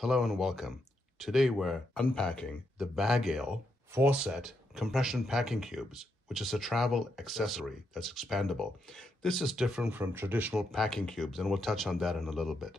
Hello and welcome. Today we're unpacking the Bagail 4-set compression packing cubes, which is a travel accessory that's expandable. This is different from traditional packing cubes, and we'll touch on that in a little bit.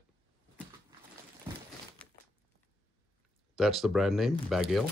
That's the brand name, Bagail.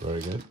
Very good.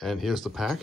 And here's the pack.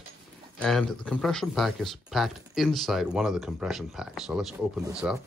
And the compression pack is packed inside one of the compression packs. So let's open this up.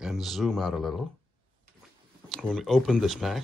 And zoom out a little. When we open this pack,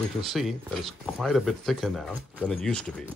we can see that it's quite a bit thicker now than it used to be.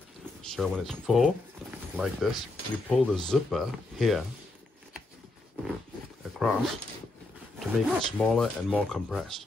So when it's full, like this, you pull the zipper here across to make it smaller and more compressed.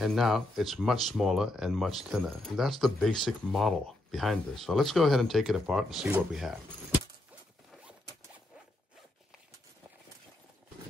And now it's much smaller and much thinner. And that's the basic model behind this. So let's go ahead and take it apart and see what we have.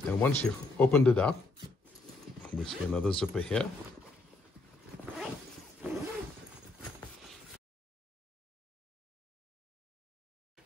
And once you've opened it up, we see another zipper here.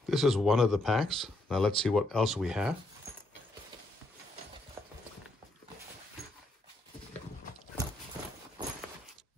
This is one of the packs. Now let's see what else we have.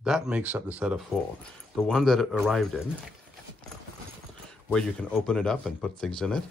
That makes up the set of four. The one that it arrived in, where you can open it up and put things in it.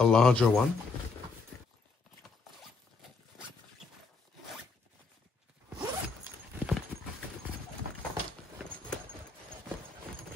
A larger one.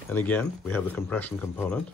And again, we have the compression component,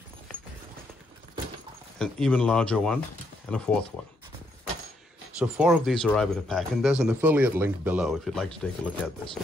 an even larger one, and a fourth one. So four of these arrive in a pack, and there's an affiliate link below if you'd like to take a look at this.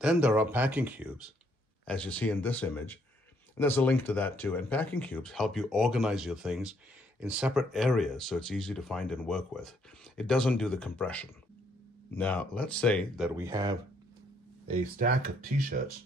Then there are packing cubes, as you see in this image, and there's a link to that too. And packing cubes help you organize your things in separate areas so it's easy to find and work with. It doesn't do the compression. Now, let's say that we have a stack of t-shirts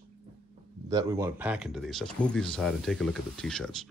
that we want to pack into these. Let's move these aside and take a look at the t-shirts.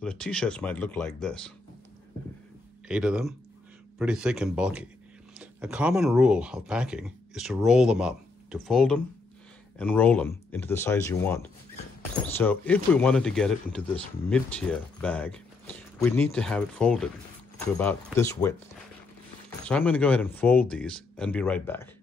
So the t-shirts might look like this. Eight of them, pretty thick and bulky. A common rule of packing is to roll them up, to fold them and roll them into the size you want. So if we wanted to get it into this mid-tier bag, we need to have it folded to about this width. So I'm going to go ahead and fold these and be right back.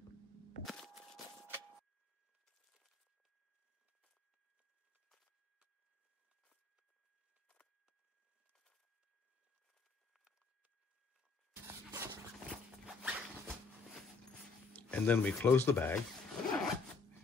And then we close the bag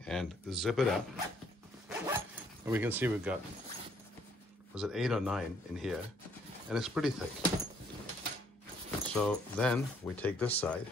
and zip it up. And we can see we've got, was it eight or nine in here? And it's pretty thick. So then we take this side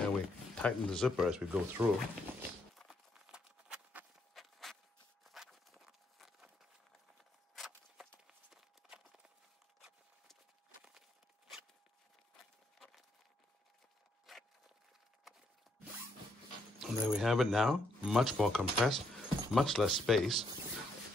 and we tighten the zipper as we go through. And there we have it now, much more compressed, much less space,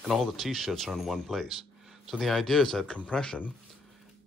and all the t-shirts are in one place. So the idea is that compression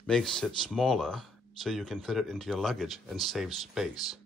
makes it smaller so you can fit it into your luggage and save space.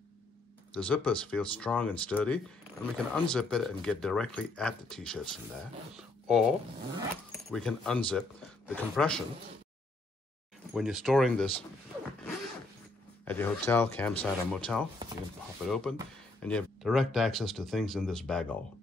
The zippers feel strong and sturdy, and we can unzip it and get directly at the t-shirts in there. Or we can unzip the compression when you're storing this at your hotel, campsite, or motel. You can pop it open direct access to things in this Bagail.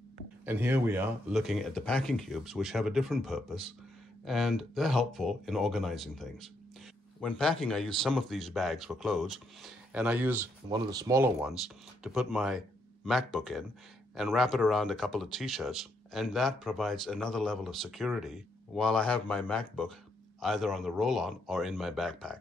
And here we are looking at the packing cubes, which have a different purpose, and they're helpful in organizing things. When packing, I use some of these bags for clothes, and I use one of the smaller ones to put my MacBook in and wrap it around a couple of t-shirts, and that provides another level of security while I have my MacBook either on the roll-on or in my backpack.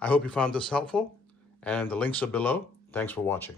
I hope you found this helpful, and the links are below. Thanks for watching.